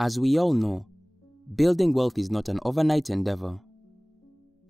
As we all know, building wealth is not an overnight endeavor.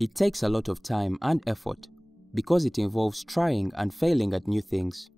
It takes a lot of time and effort because it involves trying and failing at new things.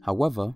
However,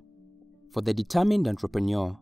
for the determined entrepreneur,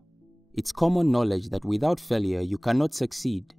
it's common knowledge that without failure you cannot succeed.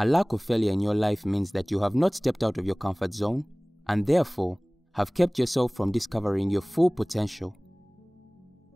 A lack of failure in your life means that you have not stepped out of your comfort zone and therefore have kept yourself from discovering your full potential.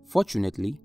Fortunately,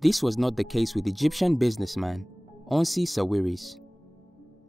this was not the case with Egyptian businessman Onsi Sawiris.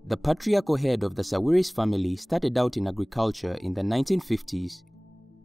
The patriarchal head of the Sawiris family started out in agriculture in the 1950s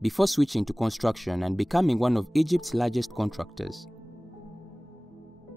before switching to construction and becoming one of Egypt's largest contractors.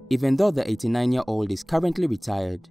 Even though the 89 year old is currently retired,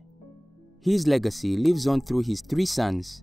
his legacy lives on through his three sons,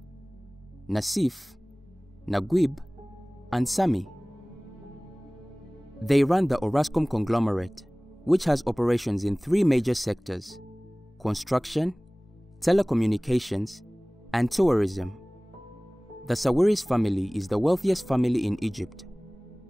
Nassef, Naguib, and Samih. They run the Orascom conglomerate, which has operations in three major sectors construction, telecommunications, and tourism. The Sawiris family is the wealthiest family in Egypt,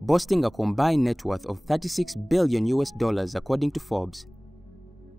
boasting a combined net worth of 36 billion US dollars according to Forbes.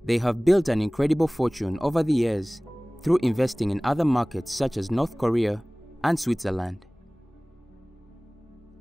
They have built an incredible fortune over the years through investing in other markets such as North Korea and Switzerland.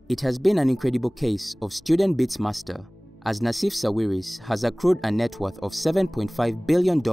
It has been an incredible case of student beats master as Nassef Sawiris has accrued a net worth of $7.5 billion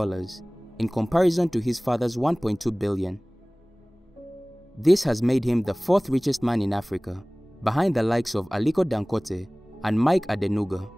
in comparison to his father's 1.2 billion. This has made him the fourth richest man in Africa, behind the likes of Aliko Dangote and Mike Adenuga.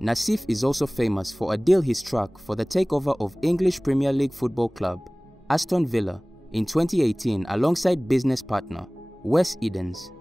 Nassef is also famous for a deal he struck for the takeover of English Premier League football club Aston Villa in 2018 alongside business partner Wes Edens.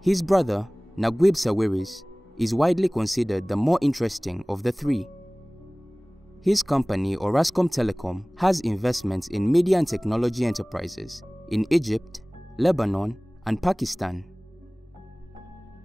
His brother, Naguib Sawiris is widely considered the more interesting of the three. His company, Orascom Telecom, has investments in media and technology enterprises in Egypt, Lebanon, and Pakistan.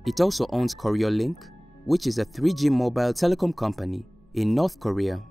It also owns Koryolink, which is a 3G mobile telecom company in North Korea.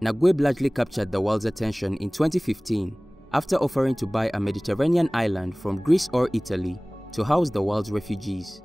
Naguib largely captured the world's attention in 2015 after offering to buy a Mediterranean island from Greece or Italy to house the world's refugees.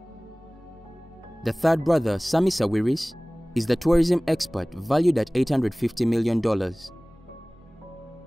The third brother, Samih Sawiris, is the tourism expert valued at $850 million.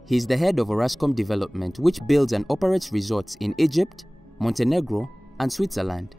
He is the head of Orascom Development, which builds and operates resorts in Egypt, Montenegro, and Switzerland.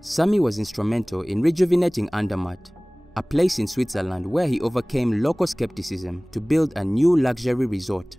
Samih was instrumental in rejuvenating Andermatt, a place in Switzerland where he overcame local skepticism to build a new luxury resort.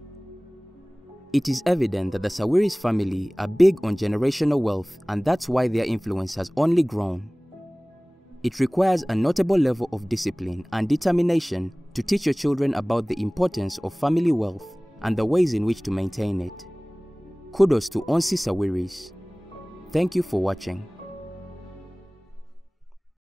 It is evident that the Sawiris family are big on generational wealth and that's why their influence has only grown. It requires a notable level of discipline and determination to teach your children about the importance of family wealth and the ways in which to maintain it. Kudos to Onsi Sawiris. Thank you for watching.